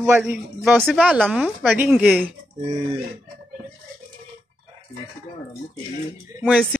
Bali- Vosi valamu valinge Eh. Tumesikana na mtu ni- mwezi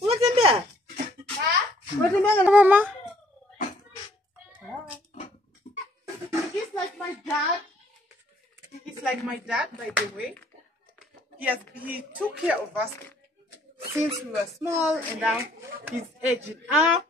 Unatembea? Unatembea na mama He's like my dad. He's like my dad, by the way. He has he took care of us since we were small, and now he's aging up.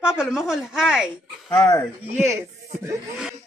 Papa Lemahol, hi. Hi. Yes.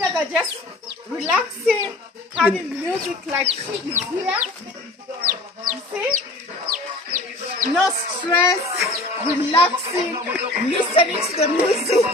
Here they're just relaxing, having music like she is here. You see? No stress, relaxing, listening to the music.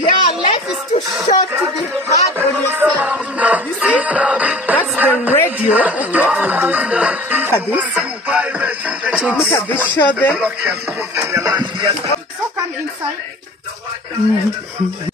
Yeah, life is too short to be hard on yourself. You see? That's the radio. Look at this. Look at this. Show them. So come inside. Unatembea?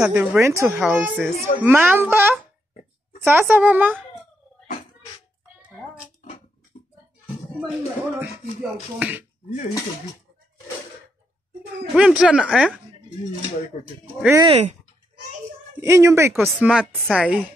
These are the rental houses. Mamba. Sasa mama. Huyu mtoto ana eh? Eh. Hii nyumba iko smart sai.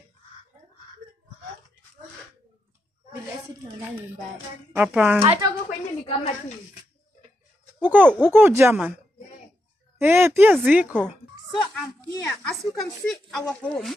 Hapana. Atoka kwenye ni kama tu. Huko huko German. Eh, pia ziko. So I'm here. As you can see, our home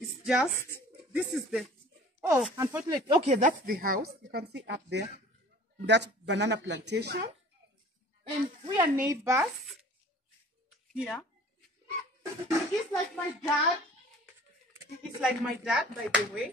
is just this is the oh, unfortunately, okay, that's the house. You can see up there that banana plantation, and we are neighbors here. He's like my dad. He's like my dad, by the way.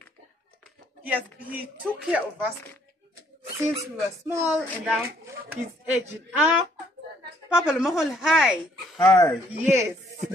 He has he took care of us since we were small, and now he's aging up. Papa Lemahol, hi. Hi. Yes.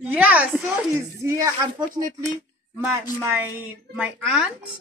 yeah, so he's here. Unfortunately, my my my aunt,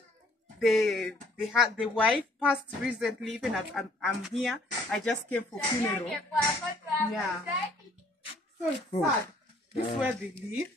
the the ha- the wife passed recently. Even I'm, I'm, I'm here. I just came for funeral. Yeah. So it's sad. This is uh. where they live.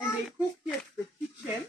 And they cook here at the kitchen.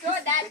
So that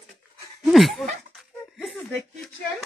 This is the kitchen.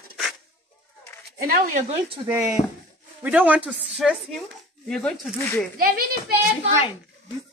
And now we are going to the. We don't want to stress him. We are going to do the the really paper. behind this.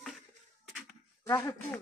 Rahapur.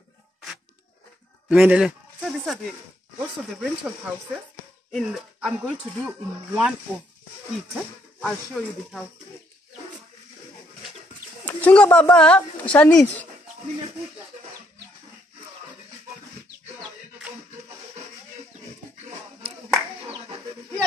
Umeendelea. So these are the also the rental houses. In I'm going to do in one of it. I'll show you the house. Chunga baba, Shanish. Here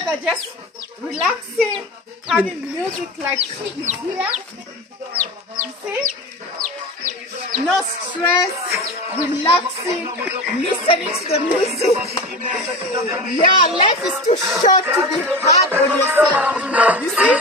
they're just relaxing, having music like she is here. You see? No stress, relaxing, listening to the music. Yeah, life is too short to be hard on yourself. You see?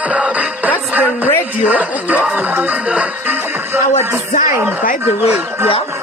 That's the radio. Our design, by the way. Yeah.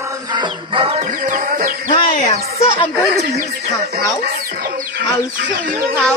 I'm going to use her house. I'll show you how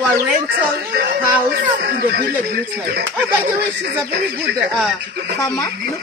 our rental house in the village looks like. Oh, by the way, she's a very good uh, farmer. Look,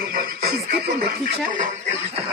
she's keeping the kitchen.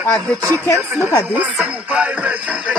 Uh, the chickens, look at this.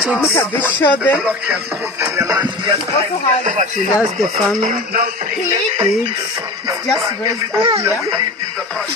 Look at this, show them. Also has She does the farming, pig, pigs. it's just raised up here.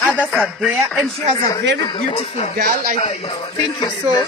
Others are there, and she has a very beautiful girl. I think you saw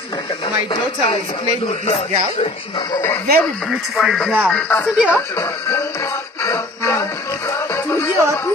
my daughter was playing with this girl. Very beautiful girl. Wapi?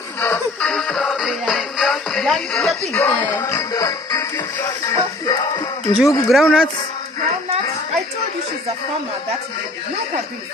Gani? Njugu, groundnuts. Groundnuts. I told you she's a farmer, that lady. Look at this.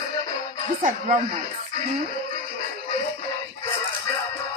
These are groundnuts. Hmm?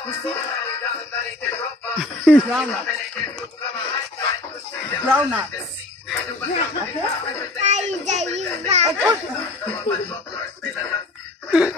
You see? Groundnuts. Groundnuts.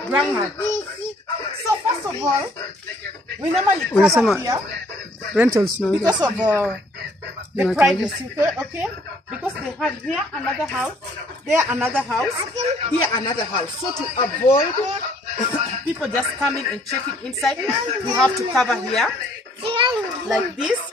Groundnuts. So first of all, we normally cover here Rentals no. because of uh, the Okay. privacy, okay? okay? Because they have here another house, there another house, here another house. So to avoid people just coming and checking inside, you have to cover here like this.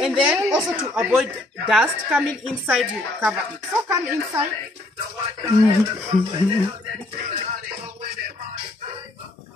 And then also to avoid dust coming inside, you cover it. So come inside.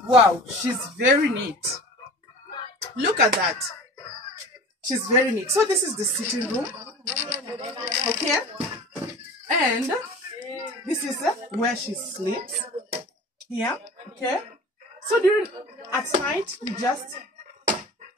wow, she's very neat. Look at that. She's very neat. So this is the sitting room. Okay? And this is uh, where she sleeps. Here. Okay? So during at night you just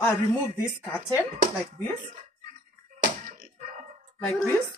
uh, remove this curtain like this. Like this.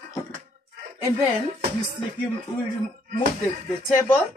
And then you sleep. You, you remove the, the table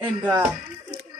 and uh,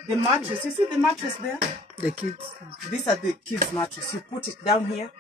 the mattress. You see the mattress there? The kids. These are the kids' mattress. You put it down here.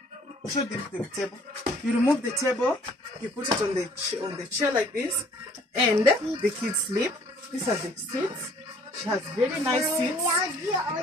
Show the, the table. You remove the table. You put it on the on the chair like this, and the kids sleep. These are the seats. She has very nice seats.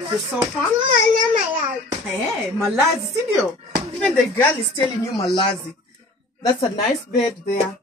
The sofa. Hey, malazi, see you? Even the girl is telling you malazi. That's a nice bed there,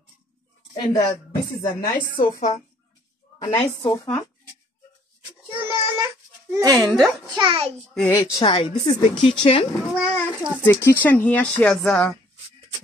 and uh, this is a nice sofa. A nice sofa. And hey, chai. This is the kitchen. It's the kitchen here. She has uh,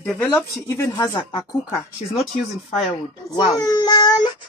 developed. She even has a, a cooker. She's not using firewood. Wow.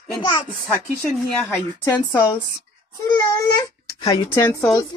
And it's her kitchen here. Her utensils. Her utensils.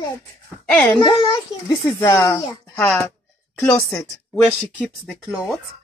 And this is uh, her closet where she keeps the clothes.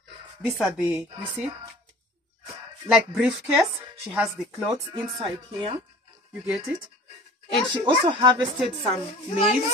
These are the, you see, like briefcase. She has the clothes inside here. You get it? And she also harvested some maize.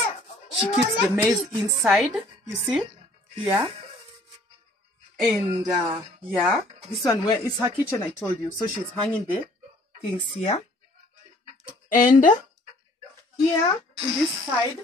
She keeps the maize inside, you see? Yeah. And uh, yeah, this one where it's her kitchen, I told you. So she's hanging the things here. And here in this side,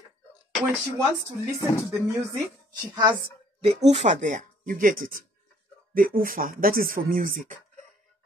when she wants to listen to the music, she has the oofer there. You get it? The oofer. That is for music.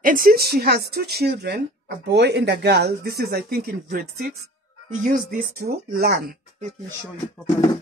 And since she has two children, a boy and a girl, this is, I think, in grade six, he used this to learn. Let me show you properly.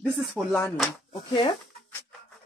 This is for learning, okay?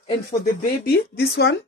And for the baby, this one,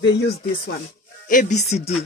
they use this one, A, B, C, D.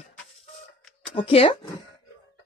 Okay?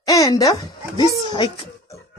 And uh, this, like,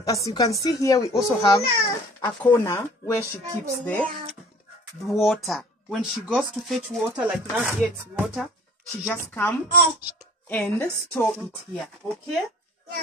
as you can see here, we also have a corner where she keeps the, the water. When she goes to fetch water, like now here it's water, she just comes and store it here. Okay?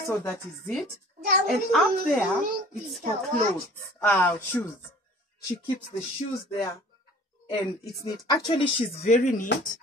So that is it. And up there, it's for clothes, uh, shoes. She keeps the shoes there and it's neat. Actually, she's very neat.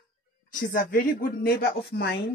She's a very good neighbor of mine.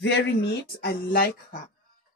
Very neat. I like her.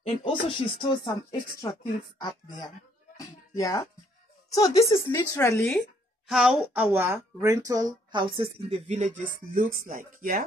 And also she stores some extra things up there. Yeah. So this is literally how our rental houses in the villages looks like. Yeah.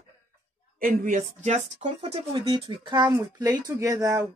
And we are just comfortable with it. We come, we play together.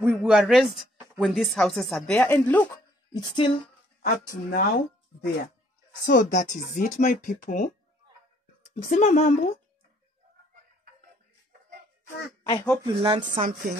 We were raised when these houses are there. And look, it's still up to now there. So that is it, my people. Msema mambo. I hope you learned something.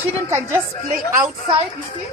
Children can just play outside, you see.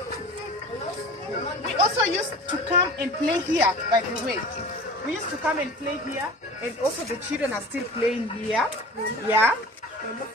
We also used to come and play here, by the way. We used to come and play here, and also the children are still playing here. Yeah.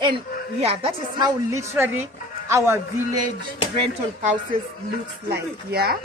And yeah, that is how literally our village rental houses looks like. Yeah.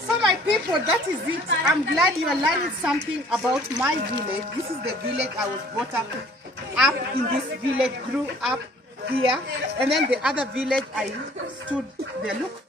So my people, that is it. I'm glad you are learning something about my village. This is the village I was brought up, up in this village, grew up here. And then the other village I stood there. Look,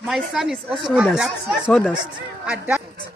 my son is also Sawdust. adapting. Sawdust. Adapt.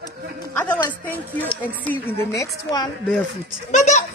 Otherwise, thank you and see you in the next one. Barefoot. Baba,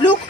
look,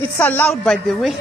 it's allowed by the way.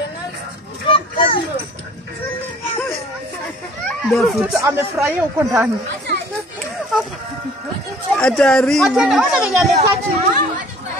Barefoot. Mtoto amefurahia huko ndani. Hatari. Ataona venye amekaa chini.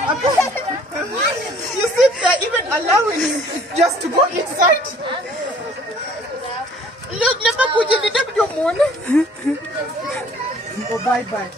You see, they're even allowing him just to go inside. Look, never kujilida kuja muone. Oh, bye bye.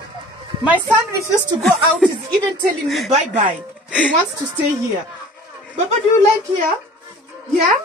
My son refused to go out. He's even telling me bye bye. He wants to stay here. Baba, do you like here? Yeah?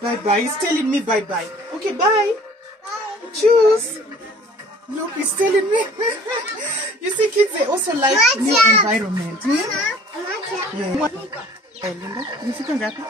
Bye bye. He's telling me bye bye. Okay, bye. Choose. Look, he's telling me. you see, kids, they also like new environment. Hmm? Yeah. What? Eh, Linda, umefika ngapi?